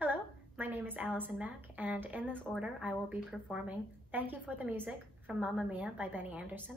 Hello, my name is Alison Mack, and in this order I will be performing Thank You for the Music from Mamma Mia by Benny Andersson,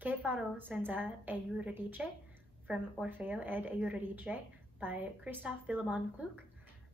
Che farò senza Euridice from Orfeo ed Euridice by Christoph Willibald Gluck,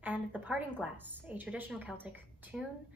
and The Parting Glass, a traditional Celtic tune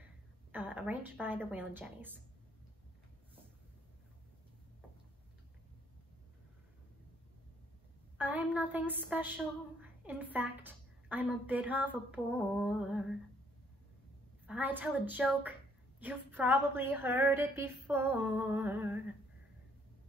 uh, arranged by the Wailin' Jennys. I'm nothing special, in fact, I'm a bit of a bore. If I tell a joke, you've probably heard it before.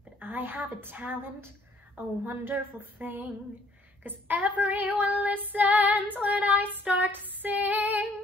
But I have a talent, a wonderful thing, cause everyone listens when I start to sing.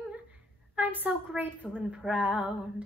I'm so grateful and proud.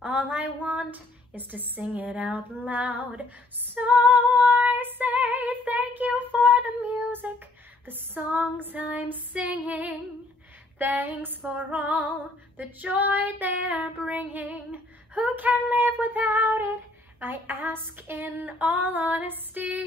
All I want is to sing it out loud. So I say thank you for the music, the songs I'm singing. Thanks for all the joy they're bringing. Who can live without it? I ask in all honesty,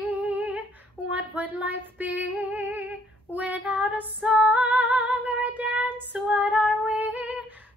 what would life be without a song or a dance? What are we?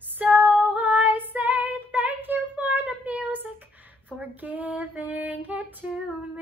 So I say thank you for the music, for giving it to me.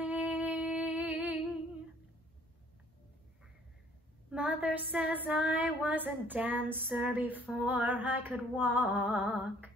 Mother says I was a dancer before I could walk.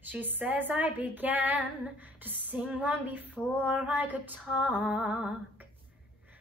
She says I began to sing long before I could talk.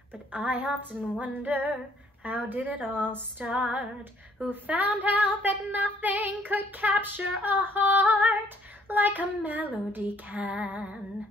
But I often wonder, how did it all start? Who found out that nothing could capture a heart like a melody can?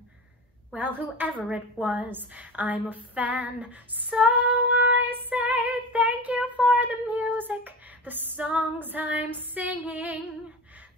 Well, whoever it was, I'm a fan. So I say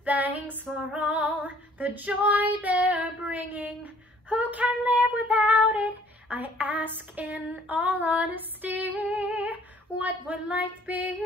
Thanks for all the joy they're bringing. Who can live without it? I ask in all honesty, what would life be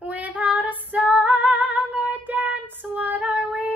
without a song or a dance? What are we?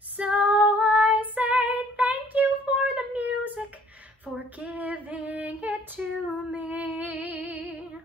So I say thank you for the music, for giving it to me.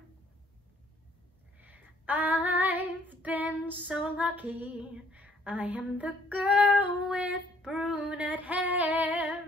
I've been so lucky I am the girl with brunette hair.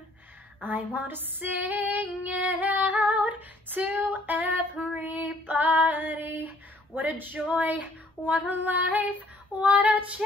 I want to sing it out to everybody. What a joy, what a life, what a chance.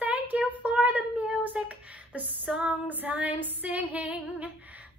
Thank you for the music, the songs I'm singing.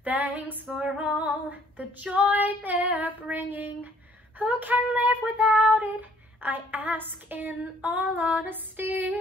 Thanks for all the joy they're bringing. Who can live without it? I ask in all honesty,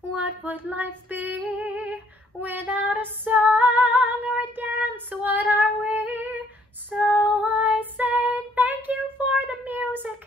what would life be without a song or a dance? What are we? So I say thank you for the music,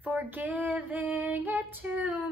for giving it to me.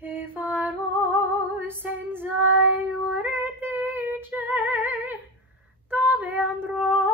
Che farò senza il Dove andrò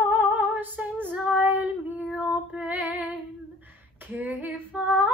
senza il mio ben? Che farò?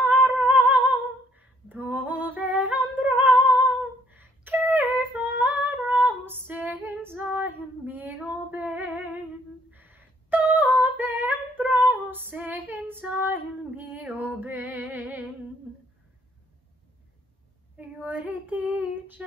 Euridice,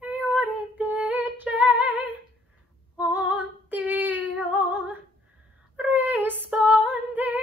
Euridice, oh Dio, rispondi,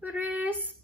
rispondi.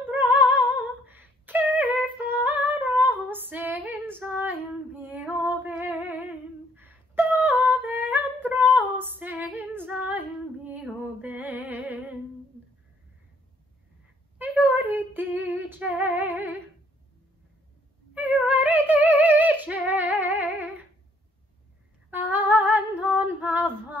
Non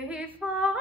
Che farò,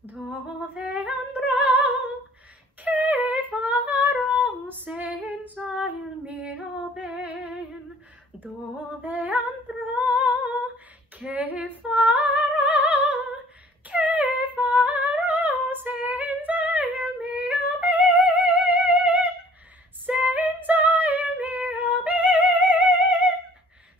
dove andrò, che farò senza il mio ben? Dove andrò, che farò,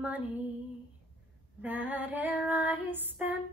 money that e'er I spent,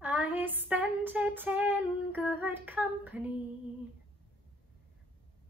I spent it in good company,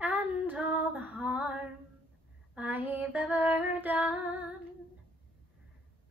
and all the harm I've ever done,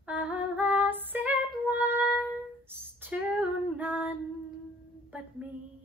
alas, it was to none but me.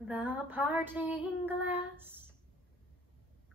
The parting glass.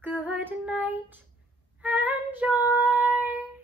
Good night and joy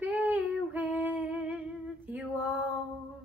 be with you all.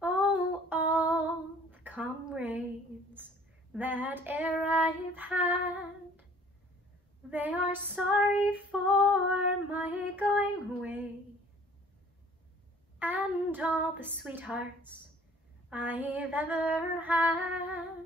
Oh, all the comrades that e'er I've had, they are sorry for my going away. And all the sweethearts I've ever had,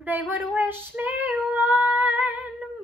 they would wish me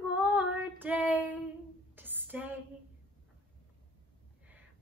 one more day to stay.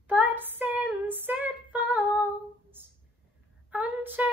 But since it falls unto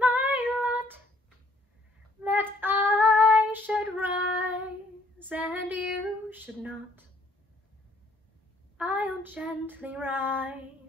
my lot that I should rise and you should not, I'll gently rise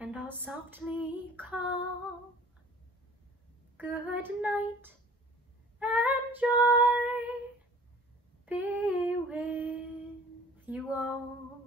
and I'll softly call good night and joy be with you all.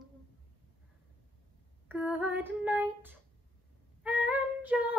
Good night and joy.